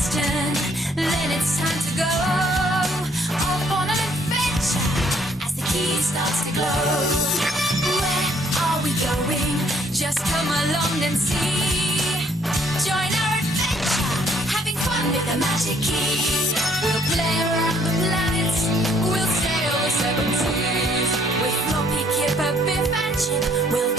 question, then it's time to go off on an adventure as the key starts to glow. Where are we going? Just come along and see. Join our adventure, having fun with the magic key. We'll play around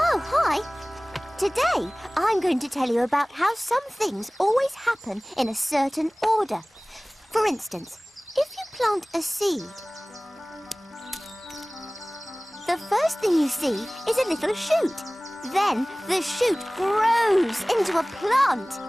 Oh, hi. Today, I'm going to tell you about how some things always happen in a certain order. For instance, if you plant a seed, the first thing you see is a little shoot. Then the shoot grows into a plant.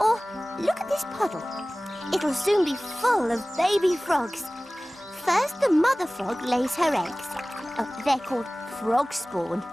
Or look at this puddle. It'll soon be full of baby frogs. First, the mother frog lays her eggs. Uh, they're called frog spawn.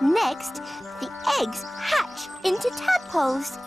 Next, the eggs hatch into tadpoles.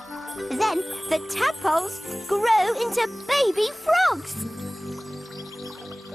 Then the tadpoles grow into baby frogs.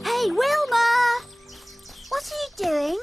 Hey, Wilma! What are you doing?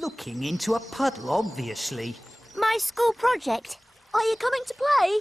Looking into a puddle, obviously. My school project. Are you coming to play?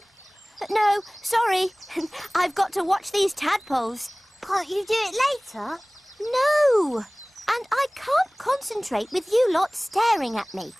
No, sorry. I've got to watch these tadpoles. Can't you do it later? No. And I can't concentrate with you lot staring at me.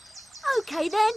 Okay then.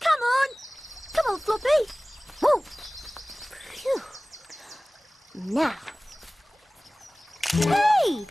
Come on. Come on, Floppy. Whoa. Phew. Now. Hey!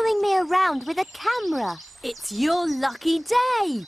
Why following me around with a camera? It's your lucky day.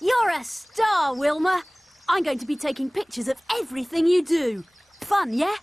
You're a star, Wilma. I'm going to be taking pictures of everything you do. Fun, yeah?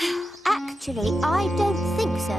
Actually, I don't think so.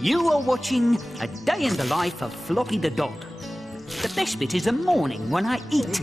You are watching A Day in the Life of Floppy the Dog. The best bit is the morning when I eat.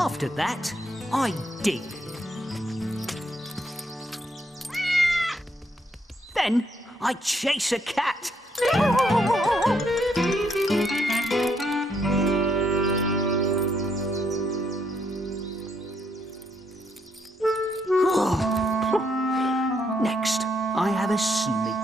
After that, I dig. Then I chase a cat. Next, I have a sleep.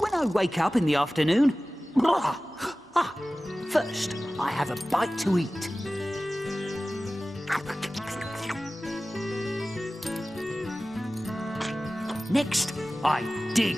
When I wake up in the afternoon, have a bite to eat. Next, I dig.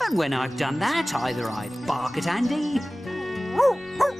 And when I've done that, either I bark at Andy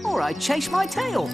or I chase my tail.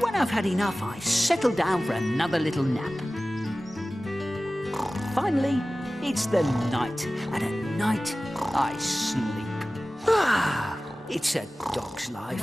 When I've had enough, I settle down for another little nap. Finally, it's the night, and at night, I sleep. Ah, it's a dog's life.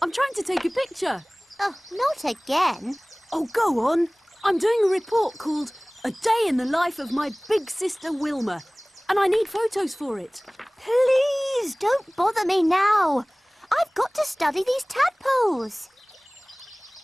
I'm trying to take a picture. Oh, not again. Oh, go on. I'm doing a report called A Day in the Life of My Big Sister Wilma, and I need photos for it. Please don't bother me now. I've got to study these tadpoles.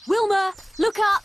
Wilma, look up.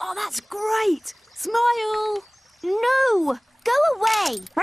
Oh, that's great. Smile. No, go away.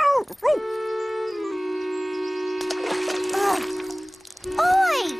Oi!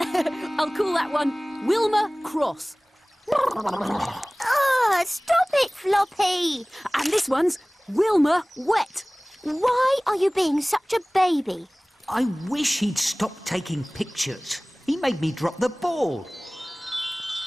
I'll call that one Wilma Cross. Ugh, stop it, Floppy. And this one's Wilma Wet. Why are you being such a baby? I wish he'd stop taking pictures. He made me drop the ball.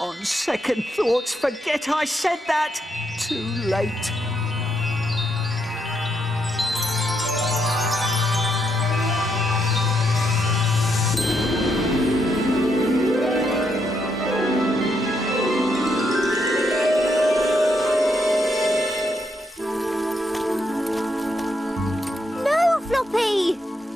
On second thoughts, forget I said that. Too late.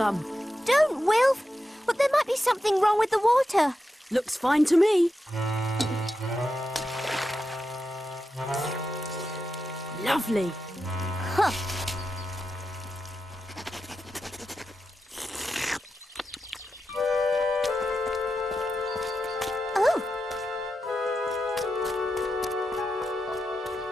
Some. Don't, Wilf. But there might be something wrong with the water. Looks fine to me. Lovely. Huh. Oh,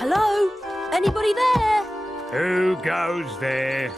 Hello? Anybody there? Who goes there?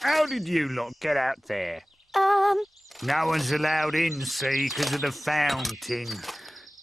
How did you lot get out there? um, No one's allowed in, see, because of the fountain.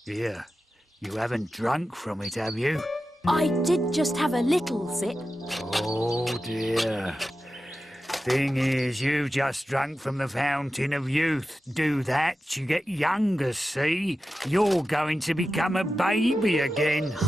Dear, you haven't drunk from it, have you? I did just have a little sip. Oh dear. Thing is, you've just drunk from the fountain of youth. Do that, you get younger, see? You're going to become a baby again.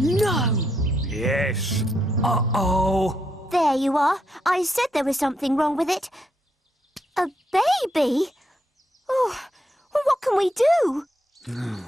No! Yes. Uh-oh. There you are. I said there was something wrong with it. A baby? Oh, what can we do?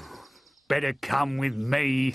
Better come with me.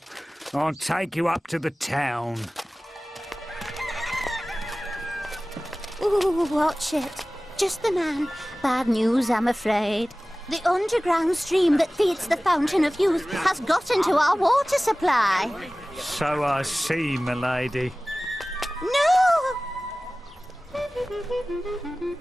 I'll take you up to the town. Ooh, watch it. Just the man. Bad news, I'm afraid. The underground stream that feeds the Fountain of Youth has got into our water supply. So I see, milady. No!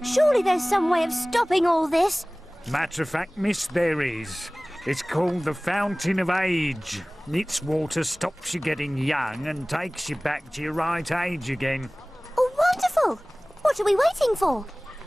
Surely there's some way of stopping all this. Matter of fact, miss, there is. It's called the Fountain of Age. Its water stops you getting young and takes you back to your right age again. Oh, wonderful! What are we waiting for?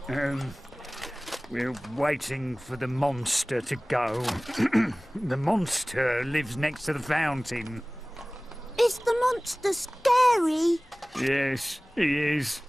Um, we're waiting for the monster to go. the monster lives next to the fountain. Is the monster scary? Yes, he is.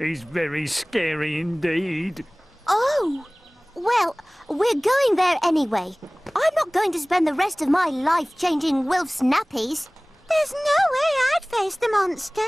He's very scary indeed. Oh! Well, we're going there anyway. I'm not going to spend the rest of my life changing Wilf's nappies. There's no way I'd face the monster,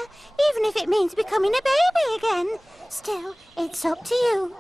even if it means becoming a baby again. Still, it's up to you.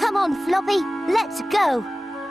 Come on, Floppy, let's go.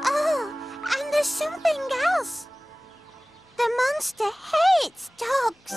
Oh, and there's something else. The monster hates dogs.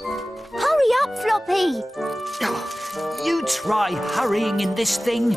Hurry up, Floppy. You try hurrying in this thing.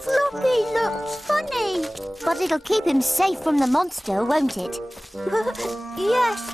Floppy looks funny. But it'll keep him safe from the monster, won't it? yes.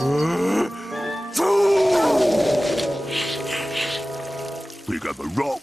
Pick up a rock,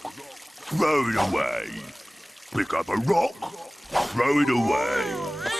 throw it away. Pick up a rock, throw it away.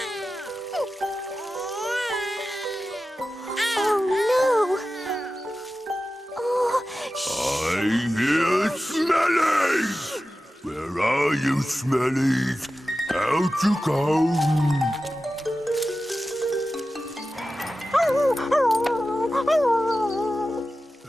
Smellies. Where are you, smellies? Out you come.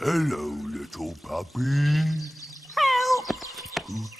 Hello, little puppy. help.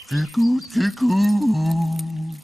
Coochie coo.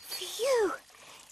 Phew.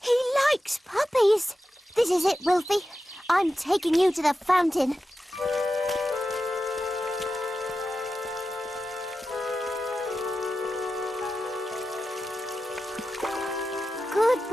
He likes puppies. This is it, Wilfie. I'm taking you to the fountain.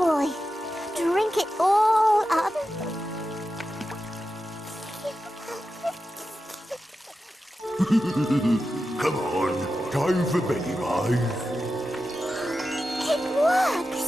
Boy. Drink it all up. Come on, time for Betty Eyes. It works.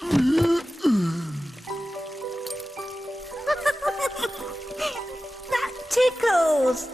that tickles.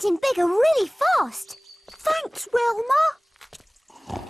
Getting bigger really fast. Thanks, Wilma.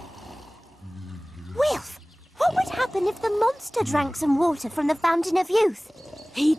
Wilf, what would happen if the monster drank some water from the Fountain of Youth? He'd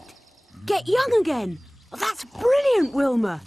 get young again. That's brilliant, Wilma.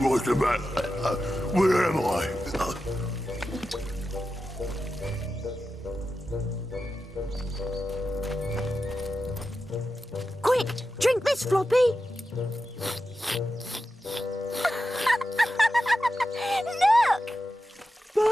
What's the matter? Uh, Where am I?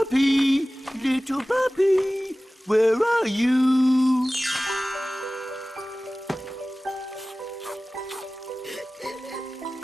Puppy, little puppy, where are you?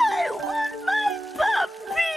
I want my puppy!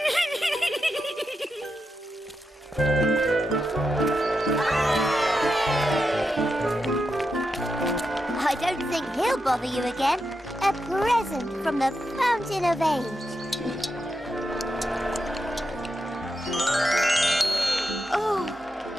I don't think he'll bother you again. A present from the Fountain of Age.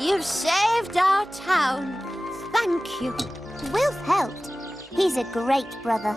You've saved our town. Thank you. Wilf helped. He's a great brother.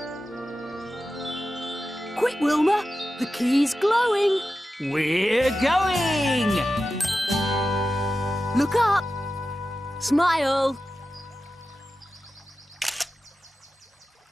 Quick, Wilma! The key's glowing! We're going! Look up! Smile!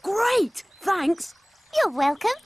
Great! Thanks! You're welcome.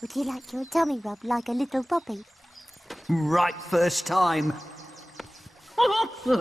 Would you like your tummy rubbed like a little puppy? Right first time.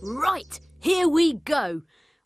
Right, here we go.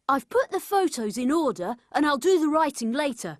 I've put the photos in order and I'll do the writing later.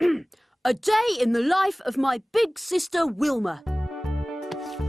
A day in the life of my big sister Wilma.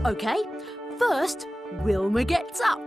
OK, first, Wilma gets up.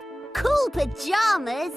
cool pajamas.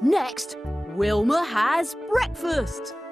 Next, Wilma has breakfast.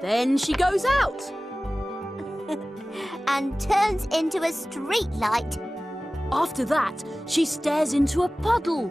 Then she goes out. and turns into a street light After that, she stares into a puddle.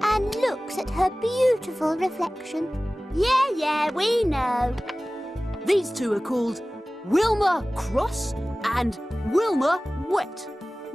and looks at her beautiful reflection. Yeah, yeah, we know. These two are called Wilma Cross and Wilma Wet.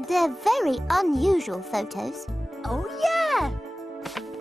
They're very unusual photos. Oh, yeah.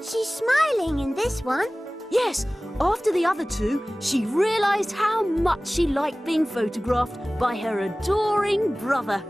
She's smiling in this one. Yes, after the other two, she realised how much she liked being photographed by her adoring brother.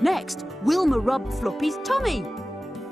Next, Wilma rubbed Floppy's tummy.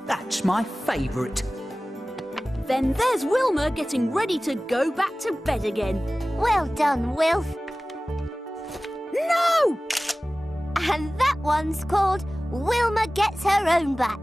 That's my favourite. Then there's Wilma getting ready to go back to bed again. Well done, Wilf. No! And that one's called Wilma Gets Her Own Back.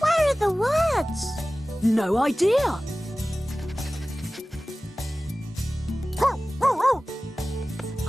Where are the words? No idea.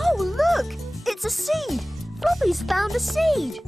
Oh, look! It's a seed! Floppy's found a seed!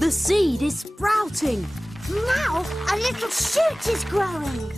The seed is sprouting. Now a little shoot is growing.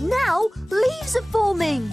Now leaves are forming.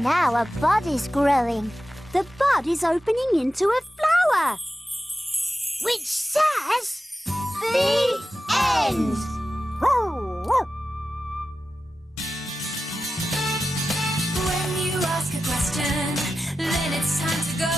Now a bud is growing. The bud is opening into a flower. Which says... The end! When you ask a question, then it's time to go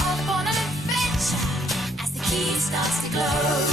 off on an adventure as the key starts to glow.